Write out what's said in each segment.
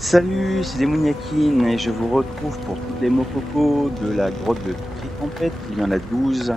Salut, c'est Demoniakin et je vous retrouve pour toutes les mokokos de la grotte de Tempête. Il y en a 12.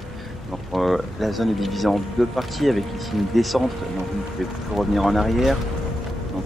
Donc, euh, la zone est divisée en deux parties avec ici une descente, donc vous ne pouvez plus revenir en arrière. Donc,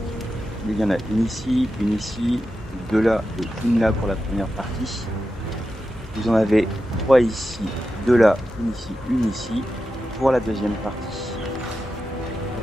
il y en a une ici, une ici, deux là et une là pour la première partie. Vous en avez trois ici, deux là, une ici, une ici pour la deuxième partie.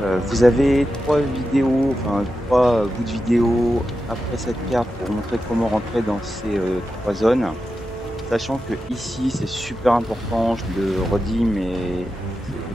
Euh, vous avez trois vidéos, enfin trois bouts de vidéo après cette carte pour montrer comment rentrer dans ces euh, trois zones. Sachant que ici c'est super important, je le redis, mais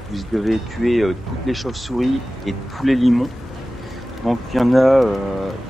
vous devez tuer euh, toutes les chauves-souris et tous les limons. Donc il y en a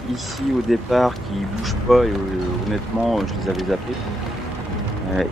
ici au départ qui bougent pas et honnêtement je les avais zappés.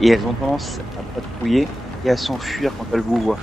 et elles ont tendance à patrouiller et à s'enfuir quand elles vous voient.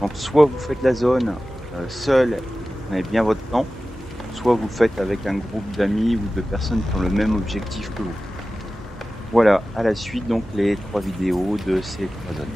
Donc soit vous faites la zone seul, vous avez bien votre temps, soit vous faites avec un groupe d'amis ou de personnes qui ont le même objectif que vous. Voilà, à la suite donc les trois vidéos de ces trois zones.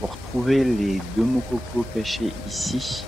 Pour trouver les deux mokoko cachés ici,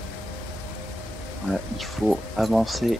il faut avancer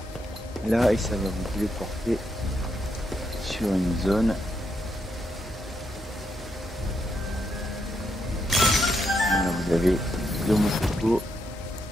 là et ça va vous téléporter sur une zone. vous avez deux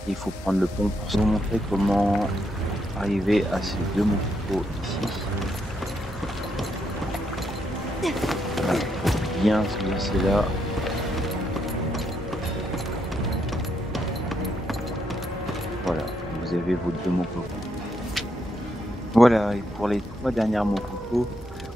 Il faut prendre le pont pour se montrer comment arriver à ces deux Mokoko ici. Voilà, bien se laisser là. Voilà, vous avez vos deux Mokoko. Voilà, et pour les trois dernières Mokoko,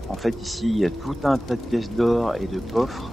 en fait ici il y a tout un tas de pièces d'or et de coffres.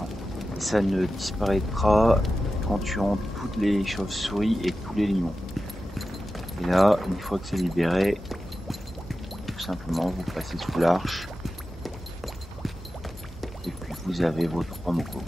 Ça ne disparaîtra en tuant toutes les chauves-souris et tous les limons. Et là, une fois que c'est libéré, tout simplement vous passez sous l'arche et puis vous avez vos trois mocos.